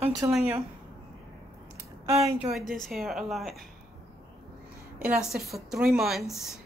I'm telling you, I enjoyed this hair a lot. It lasted for three months,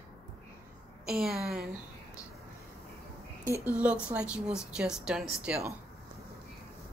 and it looks like it was just done still.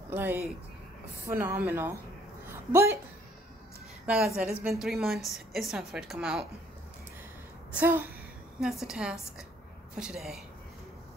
Like, phenomenal. But, like I said, it's been three months. It's time for it to come out. So, that's the task for today.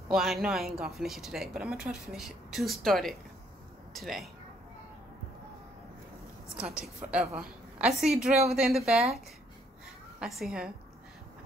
Well, I know I ain't gonna finish it today, but I'm gonna try to finish it, to start it today. Gonna take forever. I see Dre over there in the back. I see her.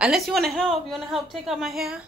Unless you wanna help, you wanna help take out my hair?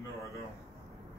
No, I don't.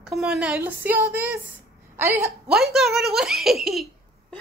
Come on now, let's see all this. I didn't. Why you gonna run away?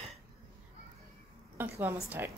okay, well, I'm gonna start.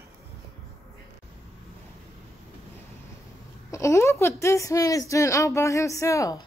Look what this man is doing all by himself.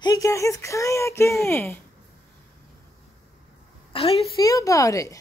He got his kayak in. How you feel about it?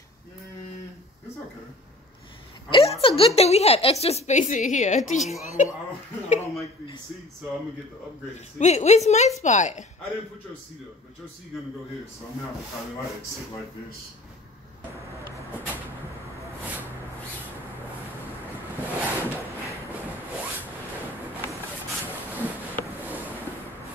Mm, it's. A good thing we had extra space in here. I don't, I, don't, I, don't, I don't like these seats, so I'm gonna get the upgraded seat. Wait, where's my spot? I didn't put your seat up, but your seat gonna go here, so I'm gonna have to probably like sit like this.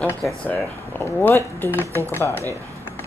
Okay, sir. What do you think about it?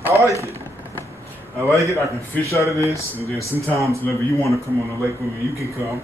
I like it. I like it. I can fish out of this, and then sometimes whenever you want to come on the lake with me, you can come.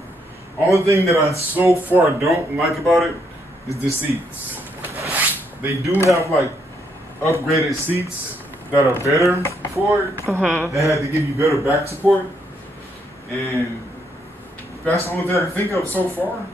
Only thing that I so far don't like about it is the seats. They do have like upgraded seats that are better for it. Uh-huh. They had to give you better back support, and that's the only thing I can think of so far.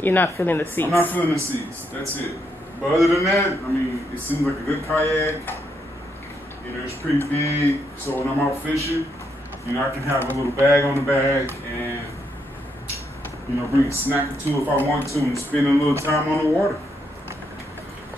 You're not feeling the seats. I'm not feeling the seats. That's it. But other than that, I mean, it seems like a good kayak. You know, it's pretty big. So when I'm out fishing, you know, I can have a little bag on the back and, you know, bring a snack or two if I want to and spend a little time on the water.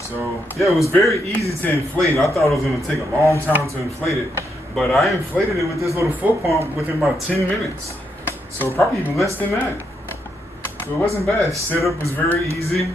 So, yeah, it was very easy to inflate. I thought it was going to take a long time to inflate it. But I inflated it with this little foot pump within about 10 minutes. So probably even less than that. So it wasn't bad. Setup was very easy.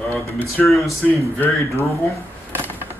Uh, the material seemed very durable.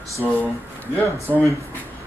So yeah, it's only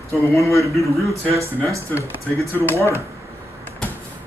it's only one way to do the real test, and that's to take it to the water.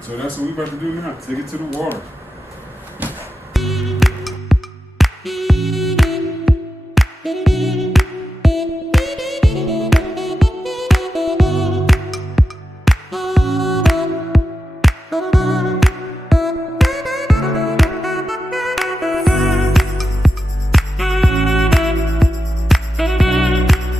So that's what we're about to do now. Take it to the water.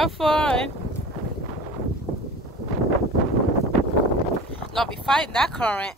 Have fun. Gonna be fighting that current.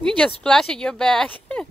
You just splash your back.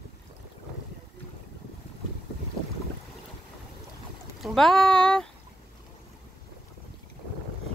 Bye.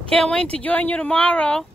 Can't wait to join you tomorrow.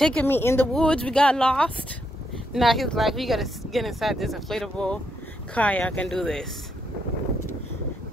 Taking me in the woods. We got lost. Now he's like, we gotta get inside this inflatable kayak and do this.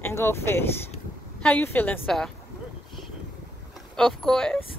And go fish. How you feeling, sir? Of course.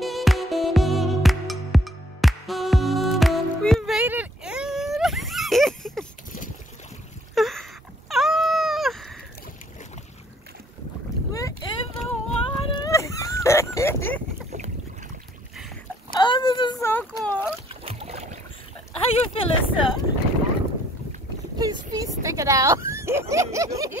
Feet sticking out.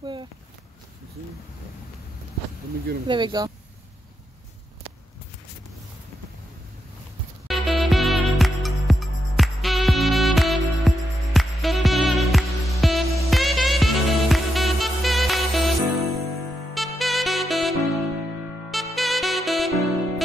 Where? Let me get him. There we go.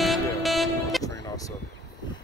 Yeah, train also.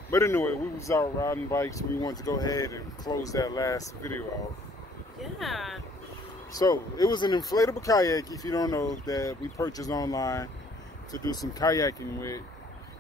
But anyway, we was out riding bikes. We wanted to go ahead and close that last video out. Yeah. So it was an inflatable kayak, if you don't know, that we purchased online to do some kayaking with.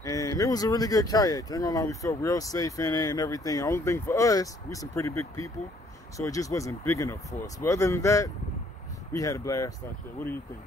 And it was a really good kayak. Ain't gonna lie, we felt real safe in it and everything. The only thing for us, we some pretty big people, so it just wasn't big enough for us. But other than that, we had a blast out there. What do you think?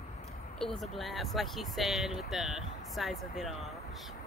It was a blast, like he said, with the size of it all.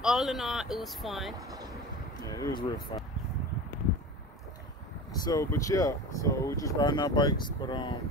All in all, it was fun. Yeah, it was real fun. So, but yeah, so we're just riding our bikes. But um,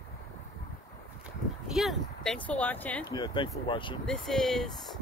Yeah, thanks for watching. yeah, thanks for watching. This is.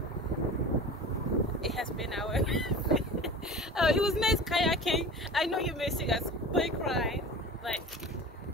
It has been our. oh, it was nice kayaking. I know you're missing us, bike ride, but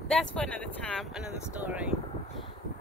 that's for another time, another story.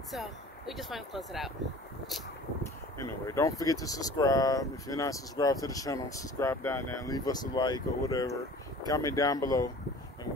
So we just want to close it out. Anyway, don't forget to subscribe. If you're not subscribed to the channel, subscribe down there and leave us a like or whatever. Comment down below,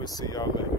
we'll see y'all later.